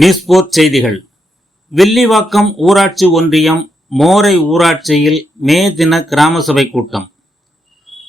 நியூஸ்போர்ட் செய்திகள். வில்லிவாக்கம் ஊராட்சி ஒன்றியம் மோரை ஊராட்சியில் மே தின கிராம சபை கூட்டம்.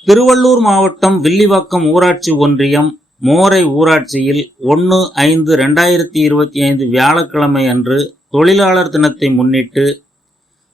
திருவள்ளூர் மாவட்டம் வில்லிவாக்கம் ஊராட்சி ஒன்றியம் மோரை ஊராட்சியில் ஒன்று ஐந்து ரெண்டாயிரத்தி இருபத்தி ஐந்து வியாழக்கிழமை அன்று தொழிலாளர் தினத்தை முன்னிட்டு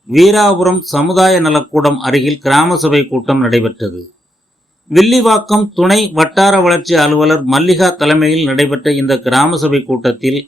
வீராபுரம் சமுதாய நலக்கூடம் அருகில் கிராம சபை கூட்டம் நடைபெற்றது. வில்லிவாக்கம் துணை வட்டார வளர்ச்சி அலுவலர் மல்லிகா தலைமையில் நடைபெற்ற இந்த கிராம சபை கூட்டத்தில்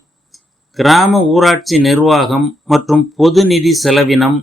கிராம ஊராட்சி நிர்வாகம் மற்றும் பொது நிதி செலவினம்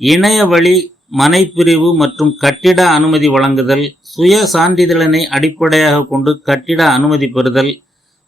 இணைய வழி மனைப்பிரிவு மற்றும் கட்டிட அனுமதி வழங்குதல் சுய சான்றிதழினை அடிப்படையாக கொண்டு கட்டிட அனுமதி பெறுதல்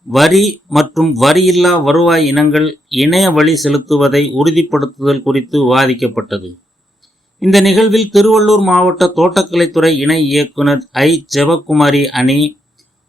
வரி மற்றும் வரியில்லா வருவாய் இனங்கள் இணைய வழி செலுத்துவதை உறுதிப்படுத்துதல் குறித்து விவாதிக்கப்பட்டது. இந்த நிகழ்வில் திருவள்ளூர் மாவட்ட தோட்டக்கலைத்துறை இணை இயக்குனர் ஐ. ஜெவக்குமாரி அணி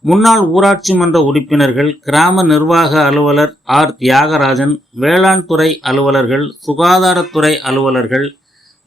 முன்னாள் ஊராட்சி மன்ற உறுப்பினர்கள் கிராம நிர்வாக அலுவலர் ஆர். தியாகராஜன் வேளாண் துறை அலுவலர்கள் சுகாதாரத்துறை அலுவலர்கள்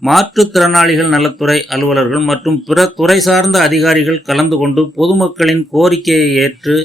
மாற்றுத்திறனாளிகள் நலத்துறை அலுவலர்கள் மற்றும் பிற துறை சார்ந்த அதிகாரிகள் கலந்து கொண்டு பொதுமக்களின் கோரிக்கையை ஏற்று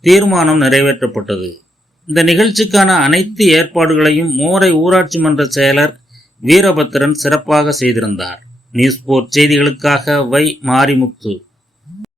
தீர்மானம் நிறைவேற்றப்பட்டது. இந்த நிகழ்ச்சிக்கான அனைத்து ஏற்பாடுகளையும் மோரை ஊராட்சி மன்ற செயலர் வீரபத்திரன் சிறப்பாக செய்திருந்தார். நியூஸ் போர்ட் செய்திகளுக்காக வை மாரிமுத்து.